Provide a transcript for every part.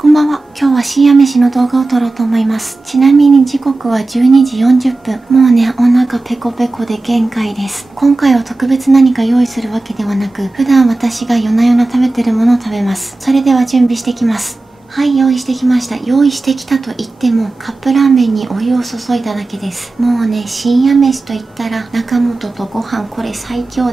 こんばんは。今日は深夜飯の動画を撮ろうと思います。ちなみに時刻は12時40分。もうね、お腹ペコペコで限界です。今回は特別何か用意するわけではなく、普段私が夜な夜な食べてるものを食べます。それでは準備してきます。はい、用意してきました。用意してきたと言っても、カップラーメンにお湯を注いだだけです。もうね、深夜飯と言ったら、中本とご飯、これ最強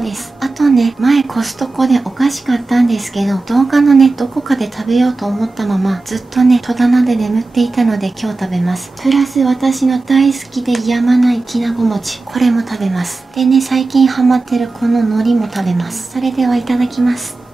です。あとね、前コストコでお菓子買ったんですけど、動画のね、どこかで食べようと思ったまま、ずっとね、戸棚で眠っていたので今日食べます。プラス私の大好きでやまないきなこ餅、これも食べます。でね、最近ハマってるこの海苔も食べます。それではいただきます。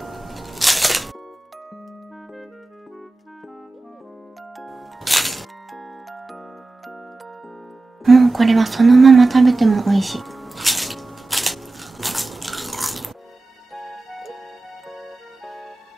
もうこれはそのまま食べても美味しい。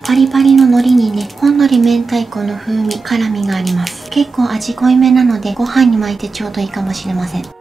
パリパリの海苔にねほんのり明太子の風味辛味があります。結構味濃いめなのでご飯に巻いてちょうどいいかもしれません。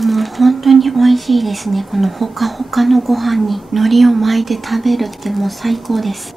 ああもう本当に美味しいですね。このほかほかのご飯に海苔を巻いて食べるってもう最高です。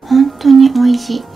本当に美味しい。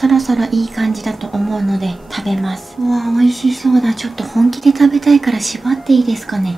そろそろいい感じだと思うので食べます。うわ美味しそうだ。ちょっと本気で食べたいから縛っていいですかね。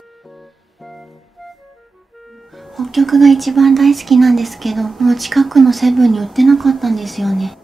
北極が一番大好きなんですけどもう近くのセブンに売ってなかったんですよね。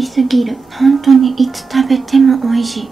しすぎる。本当にいつ食べても美味しい。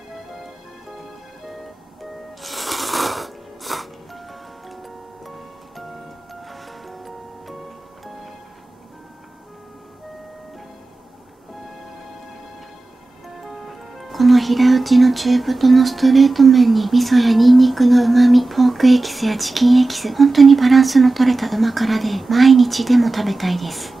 この平打ちの中太のストレート麺に味噌やニンニクの旨味ポークエキスやチキンエキス本当にバランスの取れた旨辛で毎日でも食べたいです。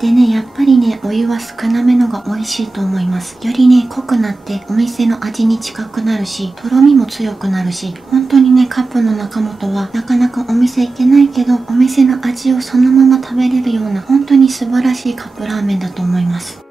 でね、やっぱりね、お湯は少なめのが美味しいと思います。よりね、濃くなってお店の味に近くなるし、とろみも強くなるし、本当にね、カップの中本はなかなかお店行けないけど、お店の味をそのまま食べれるような、本当に素晴らしいカップラーメンだと思います。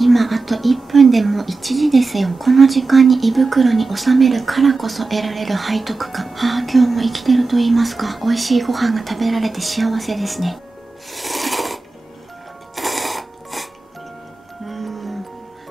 今あと1分でもう1時ですよ。この時間に胃袋に収めるからこそ得られる背徳感。はあ今日も生きてると言いますか。美味しいご飯が食べられて幸せですね。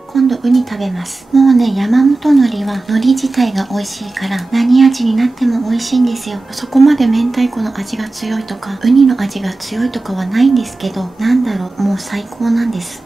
今度ウニ食べます。もうね山本海苔は海苔自体が美味しいから何味になっても美味しいんですよ。そこまで明太子の味が強いとかウニの味が強いとかはないんですけどなんだろうもう最高なんです。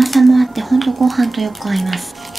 甘さもあってほんとご飯とよく合います。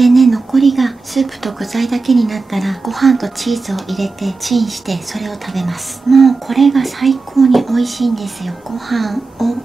でね残りがスープと具材だけになったらご飯とチーズを入れてチンしてそれを食べます。もうこれが最高に美味しいんですよ。ご飯を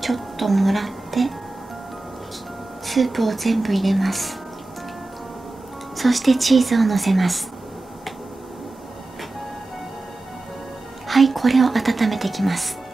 ちょっともらってスープを全部入れます。そしてチーズをのせます。はいこれを温めてきます。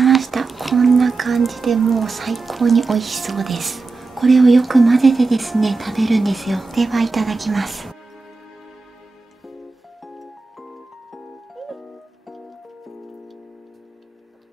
きました。こんな感じでもう最高に美味しそうです。これをよく混ぜてですね食べるんですよ。ではいただきます。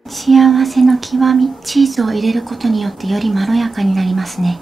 幸せの極みチーズを入れることによってよりまろやかになりますね。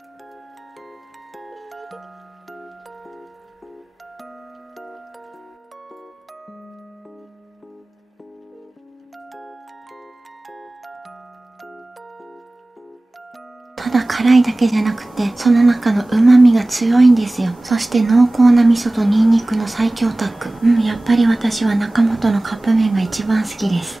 くてその中のうまみが強いんですよ。そして濃厚な味噌とニンニクの最強タッグ。うんやっぱり私は中本のカップ麺が一番好きです。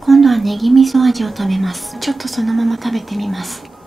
今度はネギ味噌味を食べます。ちょっとそのまま食べてみます。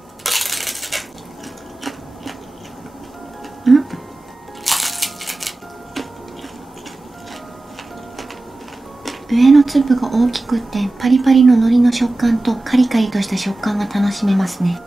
上の粒が大きくってパリパリの海苔の食感とカリカリとした食感が楽しめますね。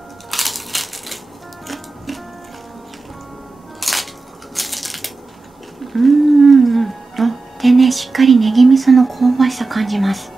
うん。あでねしっかりネギ味噌の香ばしさ感じます。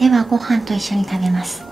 ではご飯と一緒に食べます。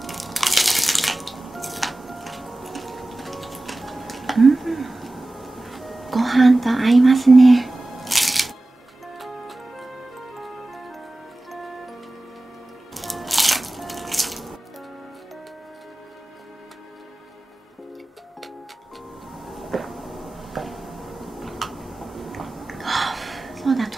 うん。ご飯と合いますね。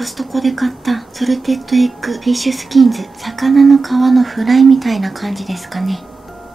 コストコで買った Salted Egg Fish Skins。魚の皮のフライみたいな感じですかね。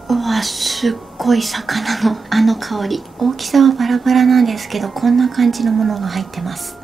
うわすっごい魚の。あの香り。大きさはバラバラなんですけどこんな感じのものが入ってます。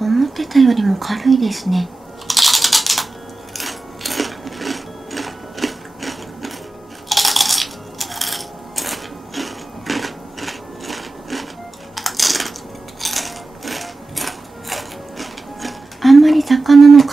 思ってたよりも軽いですね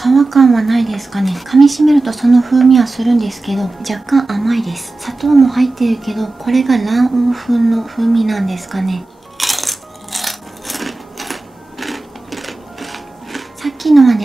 皮感はないですかね。噛みしめるとその風味はするんですけど若干甘いです。砂糖も入ってるけどこれが卵黄粉の風味なんですかね。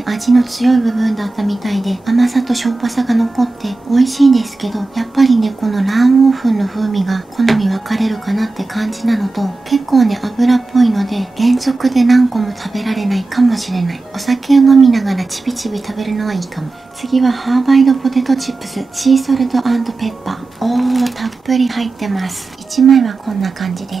ね味の強い部分だったみたいで甘さとしょっぱさが残って美味しいんですけどやっぱりねこの卵黄粉の風味が好み分かれるかなって感じなのと結構ね油っぽいので原則で何個も食べられないかもしれない。お酒を飲みながらちびちび食べるのはいいかも。次はハーバイドポテトチップス。シーソルトペッパー。おーたっぷり入ってます。1枚はこんな感じで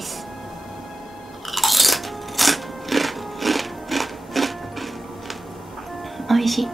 す。美味しい。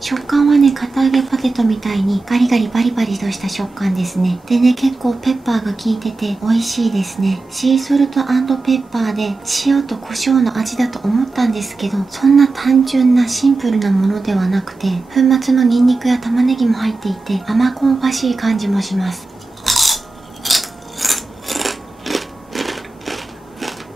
食感はね片揚げポテトみたいにガリガリバリバリとした食感ですね。でね結構ペッパーが効いてて美味しいですね。シーソルトペッパーで塩と胡椒の味だと思ったんですけどそんな単純なシンプルなものではなくて粉末のニンニクや玉ねぎも入っていて甘香ばしい感じもします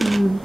うん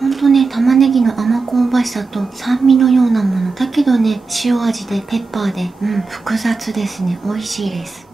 ほんとね玉ねぎの甘香ばしさと酸味のようなもの。だけどね塩味でペッパーでうん複雑ですね。美味しいです。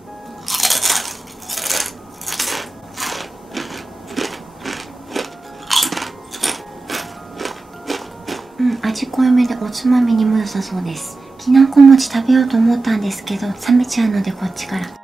うん味濃いめでおつまみにも良さそうです。きなこ餅食べようと思ったんですけど冷めちゃうのでこっちから。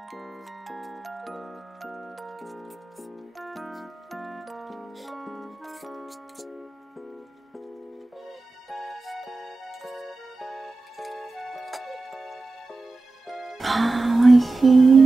あー美味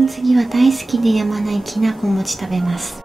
しい。次は大好きでやまないきなこ餅食べます。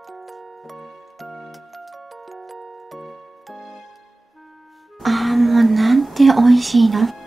あーもうなんて美味しいの？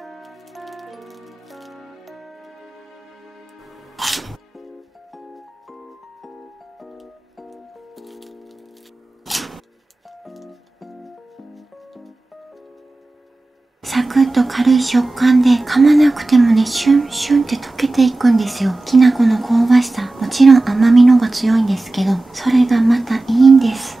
クッと軽い食感で噛まなくてもねシュンシュンって溶けていくんですよ。きな粉の香ばしさ。もちろん甘みのが強いんですけどそれがまたいいんです。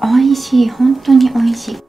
美味しい。本当に美味しい。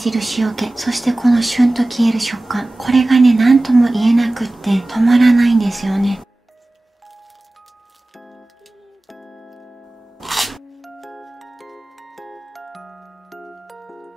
じる塩気そしてこのシュンと消える食感。これがね何とも言えなくって止まらないんですよね。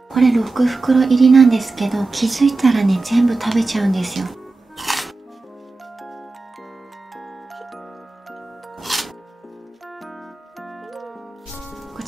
これ6袋入りなんですけど気づいたらね全部食べちゃうんですよ。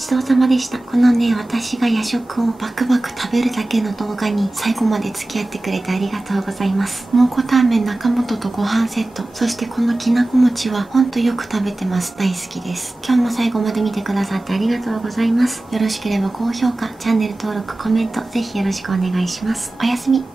ちそうさまでした。このね私が夜食をバクバク食べるだけの動画に最後まで付き合ってくれてありがとうございます。蒙古タンメン中本とご飯セット。そしてこのきなこ餅はほんとよく食べてます。大好きです。今日も最後まで見てくださってありがとうございます。よろしければ高評価チャンネル登録コメントぜひよろしくお願いします。おやすみ。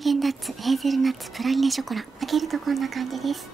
ーゲンダッツヘーゼルナッツプラリネショコラ。開けるとこんな感じです。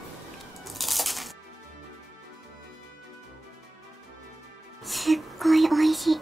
すっごい美味しい。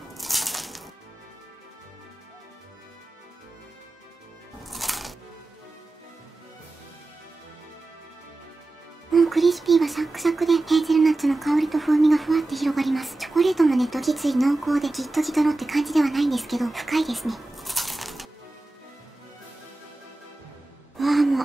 もうクリスピーはサクサクでヘーゼルナッツの香りと風味がふわって広がります。チョコレートもねどぎつい濃厚でギットギトのって感じではないんですけど深いですね。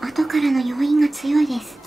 後からの余韻が強いです。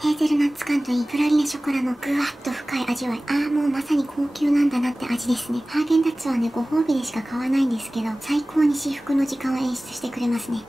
ヘーゼルナッツ感といいプラリネショコラのぐわっと深い味わいああもうまさに高級なんだなって味ですね。ハーゲンダッツはねご褒美でしか買わないんですけど最高に至福の時間を演出してくれますね。